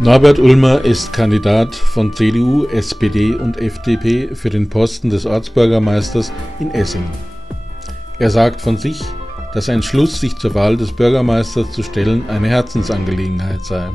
Norbert Ulmer ist Kandidat von CDU, SPD und FDP für den Posten des Ortsbürgermeisters in Essingen. Er sagt von sich, dass ein Schluss, sich zur Wahl des Bürgermeisters zu stellen, eine Herzensangelegenheit sei.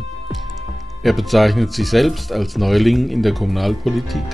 Er bezeichnet sich selbst als Neuling in der Kommunalpolitik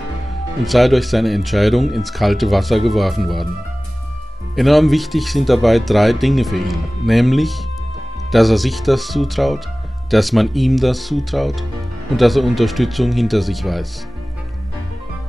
und sei durch seine Entscheidung ins kalte Wasser geworfen worden. Enorm wichtig sind dabei drei Dinge für ihn, nämlich, dass er sich das zutraut, dass man ihm das zutraut und dass er Unterstützung hinter sich weiß.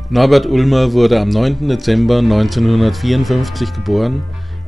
Norbert Ulmer wurde am 9. Dezember 1954 geboren,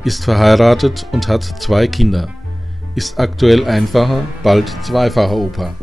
ist verheiratet und hat zwei Kinder, ist aktuell einfacher, bald zweifacher Opa.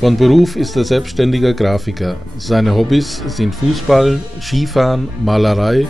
Von Beruf ist er selbstständiger Grafiker. Seine Hobbys sind Fußball, Skifahren, Malerei,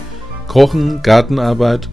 Kochen, Gartenarbeit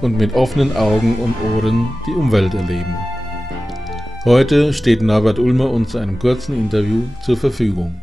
und mit offenen Augen und Ohren die Umwelt erleben. Heute steht Norbert Ulmer uns einem kurzen Interview zur Verfügung.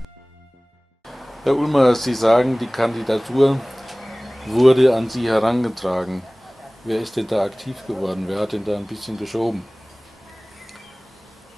Herr Ulmer, Sie sagen, die Kandidatur wurde an Sie herangetragen. Wer ist denn da aktiv geworden? Wer hat denn da ein bisschen geschoben?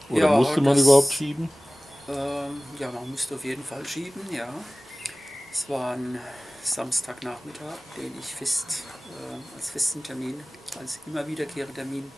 Oder ja, musste man das, überhaupt schieben? Ähm, ja, man musste auf jeden Fall schieben, ja. Es war ein Samstagnachmittag, den ich fest, äh, als festen Termin, als immer wiederkehrender Termin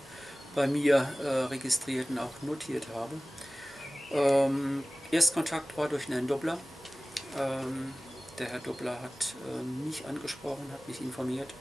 bei mir äh, registriert und auch notiert habe. Ähm, Erstkontakt war durch einen Doppler. Ähm, der Herr Doppler hat äh, mich angesprochen, hat mich informiert,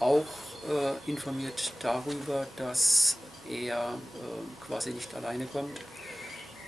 auch äh, informiert darüber, dass er äh, quasi nicht alleine kommt.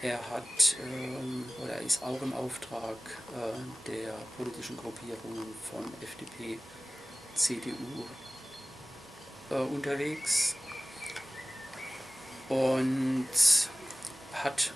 Er hat ähm, oder ist auch im Auftrag äh, der politischen Gruppierungen von FDP, CDU äh, unterwegs und hat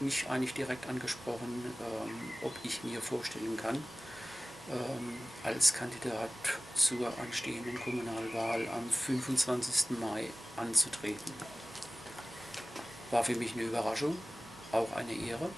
mich eigentlich direkt angesprochen, ähm, ob ich mir vorstellen kann, ähm, als Kandidat zur anstehenden Kommunalwahl am 25. Mai anzutreten. War für mich eine Überraschung, auch eine Ehre.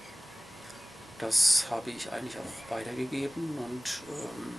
Das habe ich eigentlich auch weitergegeben und ähm,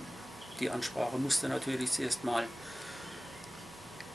die Ansprache musste natürlich zuerst mal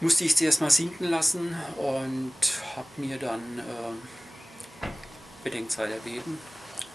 musste ich zuerst mal sinken lassen und habe mir dann äh, Bedenkzeit erbeten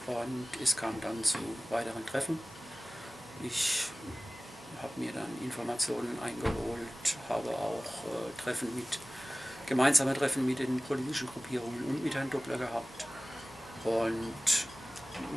und es kam dann zu weiteren Treffen. Ich habe mir dann Informationen eingeholt, habe auch äh, Treffen mit, gemeinsame Treffen mit den politischen Gruppierungen und mit Herrn Doppler gehabt. Und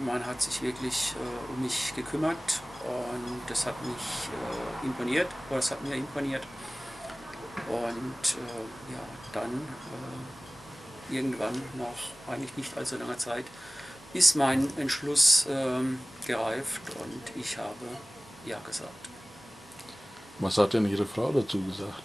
man hat sich wirklich äh, um mich gekümmert und das hat mich äh, imponiert, oder es hat mir imponiert. Und äh, ja, dann äh, irgendwann nach eigentlich nicht allzu langer Zeit ist mein Entschluss ähm, gereift und ich habe Ja gesagt. Was hat denn Ihre Frau dazu gesagt?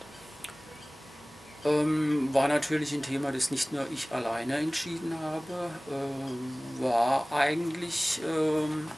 Ähm, war natürlich ein Thema, das nicht nur ich alleine entschieden habe, ähm, war eigentlich, ähm,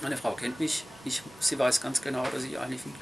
meine Frau kennt mich, ich, sie weiß ganz genau, dass ich eigentlich ein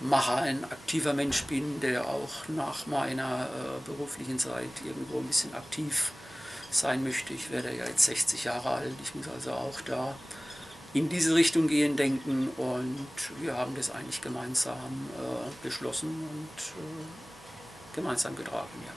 Macher, ein aktiver Mensch bin, der auch nach meiner äh, beruflichen Zeit irgendwo ein bisschen aktiv sein möchte. Ich werde ja jetzt 60 Jahre alt, ich muss also auch da in diese Richtung gehen, denken und wir haben das eigentlich gemeinsam äh, beschlossen und äh, gemeinsam getragen. Ja.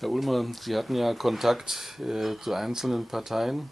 Herr Ulmer, Sie hatten ja Kontakt äh, zu einzelnen Parteien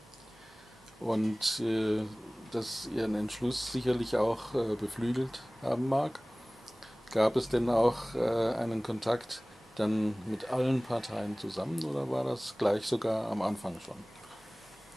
und äh, das Ihren Entschluss sicherlich auch äh, beflügelt haben mag. Gab es denn auch äh, einen Kontakt dann mit allen Parteien zusammen oder war das gleich sogar am Anfang schon?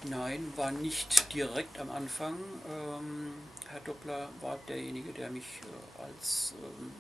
Nein, war nicht direkt am Anfang. Ähm, Herr Doppler war derjenige, der mich äh, als ähm,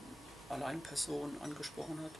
Alleinperson angesprochen hat.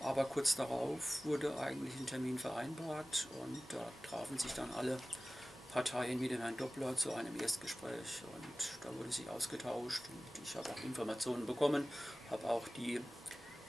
Aber kurz darauf wurde eigentlich ein Termin vereinbart und da trafen sich dann alle Parteien mit Herrn Doppler zu einem Erstgespräch und da wurde sich ausgetauscht und ich habe auch Informationen bekommen, habe auch die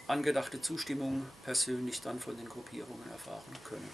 angedachte Zustimmung persönlich dann von den Gruppierungen erfahren können.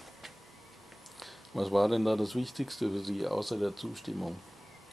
Was war denn da das Wichtigste für Sie außer der Zustimmung?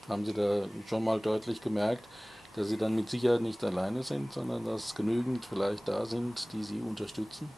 Haben Sie da schon mal deutlich gemerkt, dass Sie dann mit Sicherheit nicht alleine sind, sondern dass genügend vielleicht da sind, die Sie unterstützen?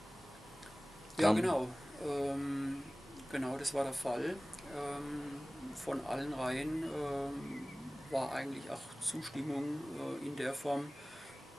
Ja, genau. Ähm, genau, das war der Fall. Ähm, von allen Reihen ähm, war eigentlich auch Zustimmung äh, in der Form,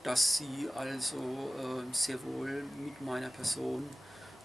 dass sie also äh, sehr wohl mit meiner Person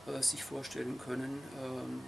äh, sich vorstellen können, ähm,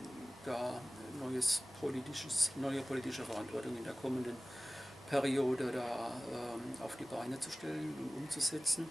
da neues politisches, neue politische Verantwortung in der kommenden Periode da ähm, auf die Beine zu stellen und umzusetzen.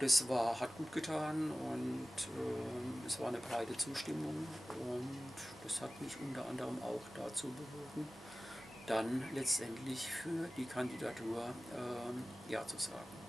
Das war, hat gut getan und äh, es war eine breite Zustimmung und das hat mich unter anderem auch dazu bewogen, dann letztendlich für die Kandidatur äh, Ja zu sagen.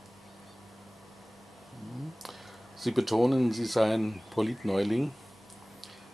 Sie betonen, Sie seien Politneuling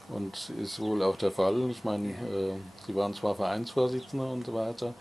und ist wohl auch der Fall. Ich meine, äh, Sie waren zwar Vereinsvorsitzender und so weiter,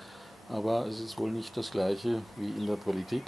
aber es ist wohl nicht das Gleiche wie in der Politik.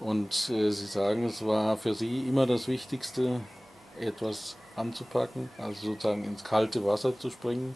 Und äh, Sie sagen, es war für Sie immer das Wichtigste, etwas anzupacken, also sozusagen ins kalte Wasser zu springen.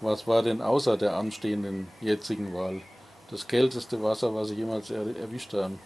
Was war denn außer der anstehenden jetzigen Wahl das kälteste Wasser, was Sie jemals er erwischt haben?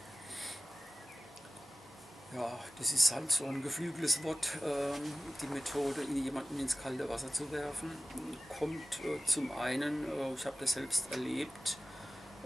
Ja, das ist halt so ein geflügeltes Wort, ähm, die Methode, jemanden ins kalte Wasser zu werfen. Kommt äh, zum einen, äh, ich habe das selbst erlebt,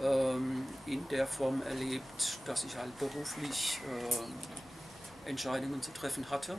ähm, in der Form erlebt, dass ich halt beruflich äh, Entscheidungen zu treffen hatte.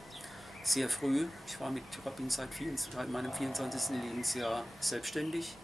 Sehr früh. Ich war mit, bin seit, meinem 24. Lebensjahr selbstständig.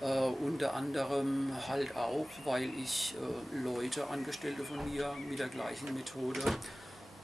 Uh, unter anderem halt auch, weil ich uh, Leute, Angestellte von mir mit der gleichen Methode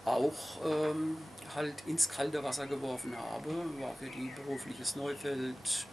auch ähm, halt ins kalte Wasser geworfen habe, war für die berufliches Neufeld.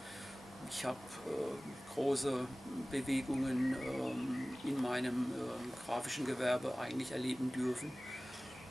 Ich habe äh, große Bewegungen ähm, in meinem äh, grafischen Gewerbe eigentlich erleben dürfen.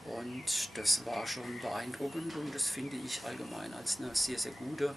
Und das war schon beeindruckend und das finde ich allgemein als eine sehr, sehr gute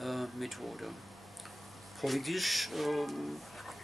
äh, Methode. Politisch ähm,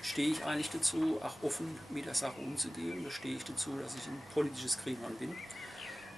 stehe ich eigentlich dazu, auch offen mit der Sache umzugehen. Da stehe ich dazu, dass ich ein politisches Kriegsmann bin.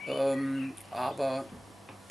Ähm, aber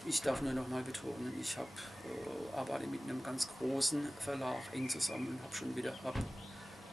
ich darf nur noch mal betonen, ich hab, äh, arbeite mit einem ganz großen Verlag eng zusammen und habe schon wieder hab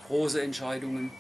große Entscheidungen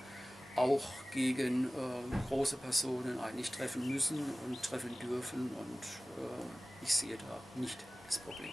auch gegen äh, große Personen eigentlich treffen müssen und treffen dürfen und äh, ich sehe da nicht das Problem.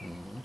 Mhm.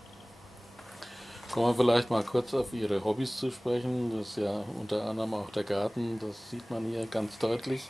Kommen wir vielleicht mal kurz auf Ihre Hobbys zu sprechen. Das ist ja unter anderem auch der Garten, das sieht man hier ganz deutlich.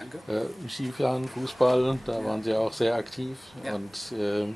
Danke. Äh, Skifahren, Fußball, da ja. waren Sie auch sehr aktiv. Ja. Und, äh,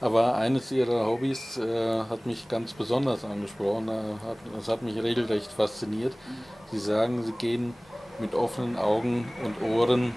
aber eines Ihrer Hobbys äh, hat mich ganz besonders angesprochen, hat, das hat mich regelrecht fasziniert. Mhm. Sie sagen, Sie gehen mit offenen Augen und Ohren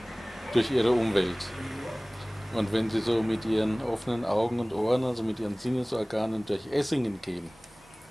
durch Ihre Umwelt. Und wenn Sie so mit Ihren offenen Augen und Ohren, also mit Ihren Sinnesorganen durch Essingen gehen,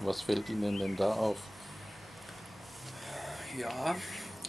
was fällt Ihnen denn da auf? Ja,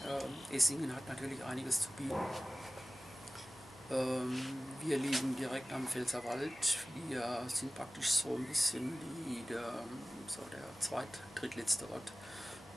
äh, Essingen hat natürlich einiges zu bieten. Ähm, wir liegen direkt am Pfälzerwald. Wir sind praktisch so ein bisschen wie der, so der zweit-, drittletzte Ort,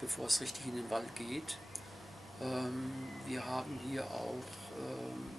bevor es richtig in den Wald geht. Ähm, wir haben hier auch ähm,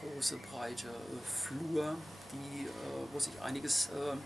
große, breite Flur, die, äh, wo sich einiges äh,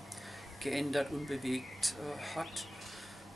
geändert und bewegt äh, hat.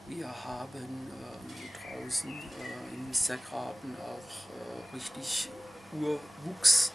Wir haben ähm, draußen äh, im Sergraben auch äh, richtig Urwuchs.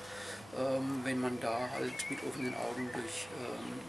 Ähm, wenn man da halt mit offenen Augen durch ähm,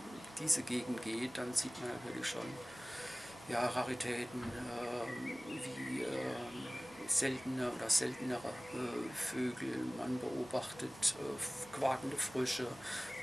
diese Gegend geht, dann sieht man natürlich schon ja, Raritäten ähm, wie ähm, seltene oder seltenere äh, Vögel. Man beobachtet äh, quakende Frösche,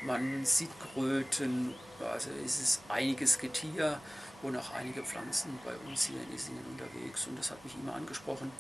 man sieht Kröten, also es ist einiges Getier und auch einige Pflanzen bei uns hier in Isingen unterwegs und das hat mich immer angesprochen.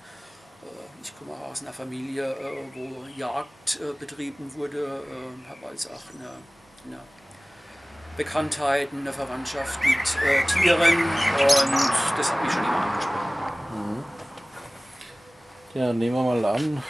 Äh, ich komme auch aus einer Familie, äh, wo Jagd äh, betrieben wurde, habe also auch eine, eine Bekanntheit, eine Verwandtschaft mit Tieren und das hat mich schon immer angesprochen. Mhm. Ja, nehmen wir mal an,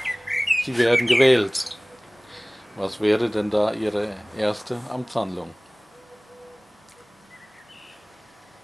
Sie werden gewählt. Was wäre denn da Ihre erste Amtshandlung?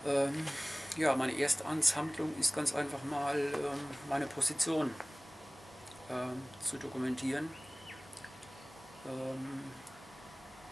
Ähm, ja, meine erste Amtshandlung ist ganz einfach mal ähm, meine Position ähm, zu dokumentieren. Ähm,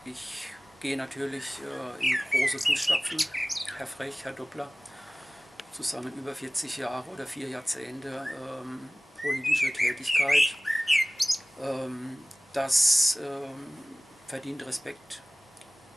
ich gehe natürlich äh, in große Fußstapfen, Herr Frech, Herr Doppler, zusammen über 40 Jahre oder vier Jahrzehnte ähm, politische Tätigkeit. Ähm, das verdient Respekt.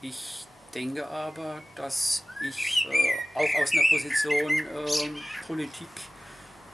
Ich denke aber, dass ich äh, auch aus einer Position äh, Politik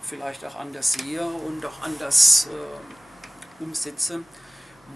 vielleicht auch anders sehe und auch anders äh, umsetze,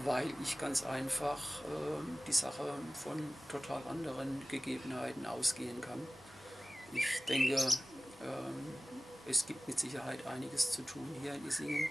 weil ich ganz einfach äh, die Sache von total anderen Gegebenheiten ausgehen kann. Ich denke, äh, es gibt mit Sicherheit einiges zu tun hier in Isingen.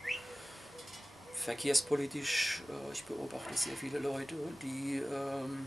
Verkehrspolitisch, äh, ich beobachte sehr viele Leute, die, ähm,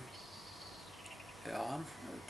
ja,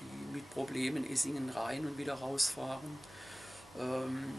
die mit Problemen in Isingen rein und wieder rausfahren. Ähm,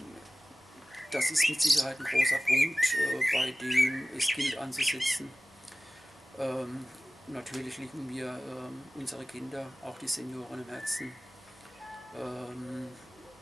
das ist mit Sicherheit ein großer Punkt, äh, bei dem es gilt anzusetzen. Ähm, natürlich liegen mir ähm, unsere Kinder, auch die Senioren im Herzen.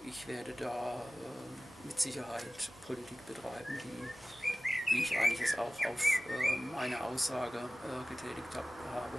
Ich werde da äh, mit Sicherheit Politik betreiben, die, wie ich eigentlich es auch auf äh, meine Aussage äh, getätigt hab, habe,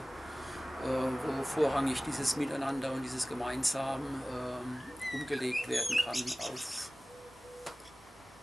äh, wo vorrangig dieses Miteinander und dieses Gemeinsam ähm, umgelegt werden kann auf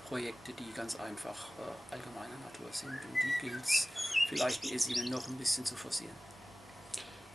Projekte, die ganz einfach äh, allgemeiner Natur sind. Und die gilt es vielleicht in Essingen noch ein bisschen zu forcieren.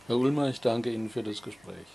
Herr Ulmer, ich danke Ihnen für das Gespräch.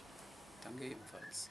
Danke ebenfalls.